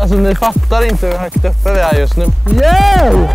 Alltså ni fattar inte hur högt uppe vi är just nu. Yeah!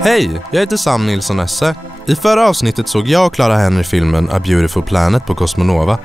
Hej, jag heter Sam Nilsson Esse. I förra avsnittet såg jag och Clara Henry filmen A Beautiful Planet på Cosmonova.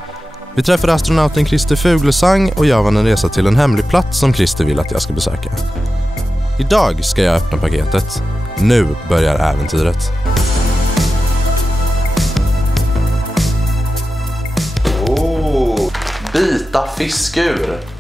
Vi träffade astronauten Christer Fuglesang och jag vann en resa till en hemlig plats som Christer vill att jag ska besöka. Idag ska jag öppna paketet. Nu börjar äventyret. Oh, bita fiskur.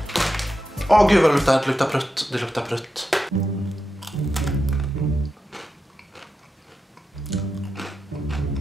Åh oh, gud vad det luktar, det luktar prutt. Det luktar prutt.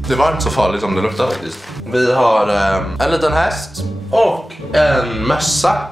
Det var inte så farligt som det luktade faktiskt. Vi har eh, en liten häst och en mössa.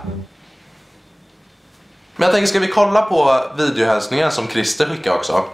Men jag tänker, ska vi kolla på videohälsningen som Christer skickade också?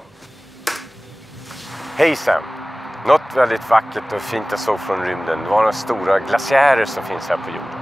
Hej Sam! Något väldigt vackert och fint jag såg från rymden det var några stora glaciärer som finns här på jorden.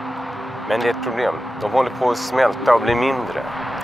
Men det är ett problem. De håller på att smälta och bli mindre.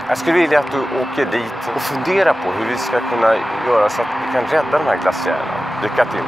Jag skulle vilja att du åker dit och funderar på hur vi ska kunna göra så att vi kan rädda de här glaciärerna. Lycka till!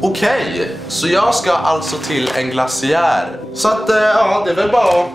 Okej, okay, så jag ska alltså till en glaciär. Så att, eh, ja, det är väl bara att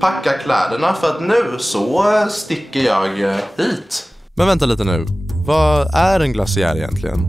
packa kläderna för att nu så sticker jag eh, hit. Men vänta lite nu. Vad är en glaciär egentligen?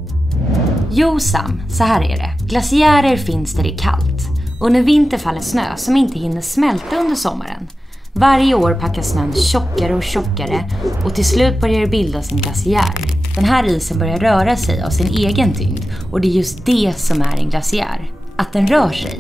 Jo Sam, så här är det. Glaciärer finns där det är kallt. Och när vinter faller snö som inte hinner smälta under sommaren. Varje år packas snön tjockare och tjockare och till slut börjar det bildas en glaciär. Den här isen börjar röra sig av sin egen tyngd och det är just det som är en glaciär. Att den rör sig.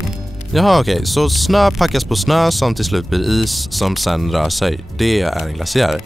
Jaha okej, okay. så snö packas på snö som till slut blir is som sen rör sig. Det är en glaciär?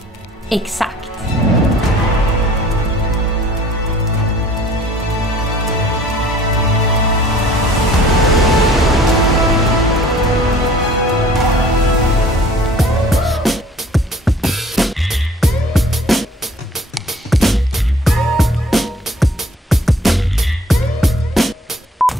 Exakt.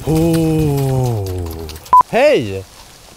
Oh. Hej!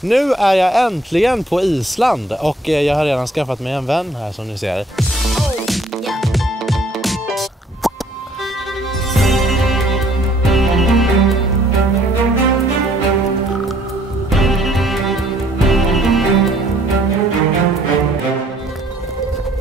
Nu är jag äntligen på Island och eh, jag har redan skaffat mig en vän här som ni ser.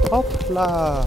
Hoppla!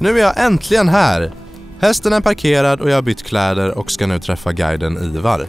Nu är jag äntligen här! Hästen är parkerad och jag har bytt kläder och ska nu träffa guiden Ivar.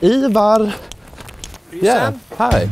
Ivar! Yeah, hi.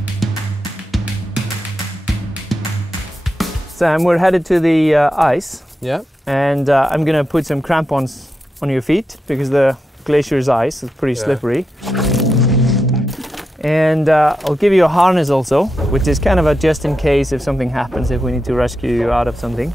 Sam, we're headed to the uh, ice. Yeah. And uh, I'm gonna put some crampons on your feet because the glacier's ice is pretty slippery. Yeah. And uh, I'll give you a harness also, which is kind of a just in case if something happens, if we need to rescue you out of something.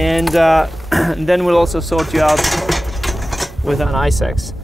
And uh, then we'll also sort you out with an ice axe.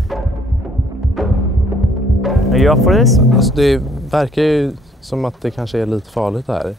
Are you up for this? Alltså det verkar ju som att det kanske är lite farligt här.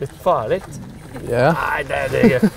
Lite farligt? Ja. Yeah. Nej, det är det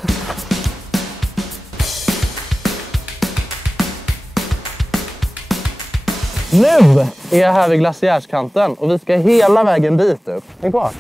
Nu är jag här vid glaciärskanten och vi ska hela vägen dit upp. Häng kvar.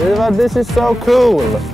Ivar, this is so cool!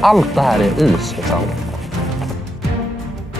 Allt det här är is liksom.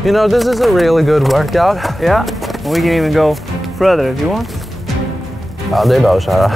You know, this is a really good workout. Yeah, we can even go further if you want. Ja, det är bara att köra.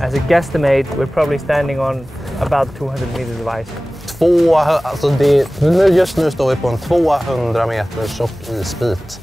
As a guesstimate, we're probably standing on about 200 meters of ice. Två, alltså det, just nu står vi på en 200 meter tjock isbit.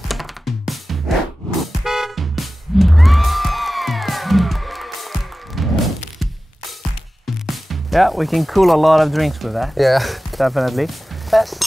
Yeah, we can cool a lot of drinks with that. Yeah. Definitely. Yes.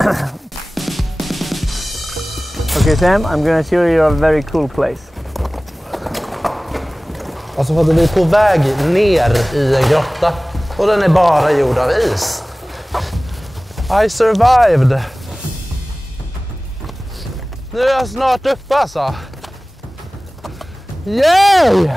okay Sam, I'm gonna show you a very cool place. Alltså hade vi är på väg ner i en grotta och den är bara gjord av is. I survived! Nu är jag snart uppe alltså. Yay!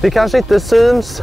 Det kanske inte syns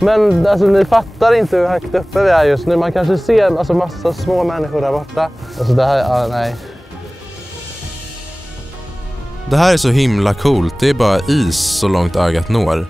men alltså, ni fattar inte hur högt uppe vi är just nu. Man kanske ser alltså, massa små människor där borta. Alltså det här, ah, nej. Det här är så himla coolt. Det är bara is så långt ögat når.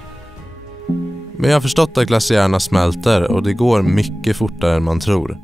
Men jag har förstått att glaciärerna smälter och det går mycket fortare än man tror.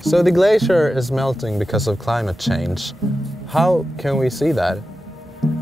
So the glacier is melting because of climate change. How can we see that?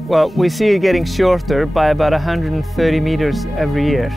Well, we see it getting shorter by about 130 meters every year.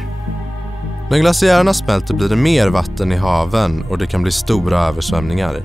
När glaciärerna smälter blir det mer vatten i haven och det kan bli stora översvämningar.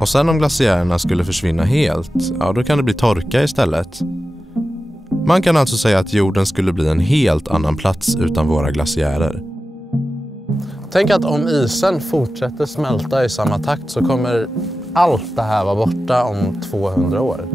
Och sen om glaciärerna skulle försvinna helt, ja då kan det bli torka istället. Man kan alltså säga att jorden skulle bli en helt annan plats utan våra glaciärer. Tänk att om isen fortsätter smälta i samma takt så kommer allt det här vara borta om 200 år.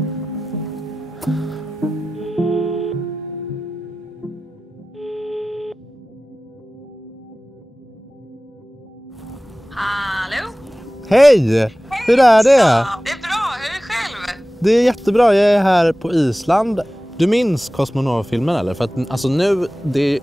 Hej! Hur är det? Ja, det är bra. Hur är det själv? Det är jättebra. Jag är här på Island. Du minns Cosmonova-filmen eller? För att alltså nu, det är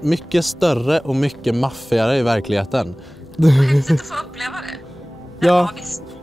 mycket större och mycket maffigare i verkligheten. Häftigt att få uppleva det. Ja.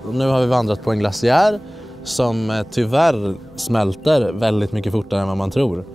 Och Nu har vi vandrat på en glaciär som eh, tyvärr smälter väldigt mycket fortare än vad man tror.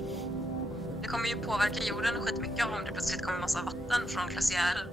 Det kommer ju påverka jorden skitmycket om det plötsligt kommer massa vatten från glaciärer.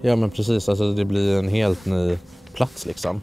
Ja men precis, alltså det blir en helt ny plats liksom.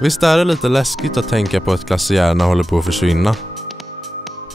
Visst är det lite läskigt att tänka på att glaciärerna håller på att försvinna?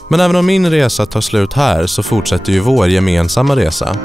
Men även om min resa tar slut här så fortsätter ju vår gemensamma resa.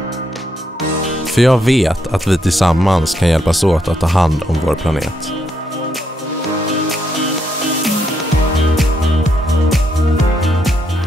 För jag vet att vi tillsammans kan hjälpas åt att ta hand om vår planet.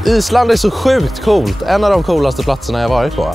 Island är så sjukt coolt, en av de coolaste platserna jag varit på.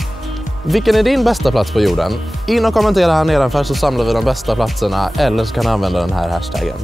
Vilken är din bästa plats på jorden? In och kommentera här nedanför så samlar vi de bästa platserna eller så kan du använda den här hashtaggen.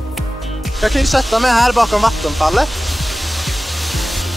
Jag kan ju sätta mig här bakom vattenfallet.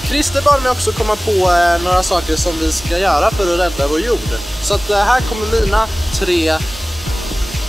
Christer bad mig också komma på eh, några saker som vi ska göra för att rädda vår jord. Så att, eh, här kommer mina tre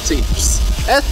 tips. 1.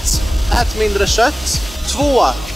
Ät mindre kött. 2.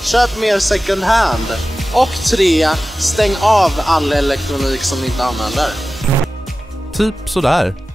Köp mer second hand. Och 3. Stäng av all elektronik som ni inte använder. Typ sådär.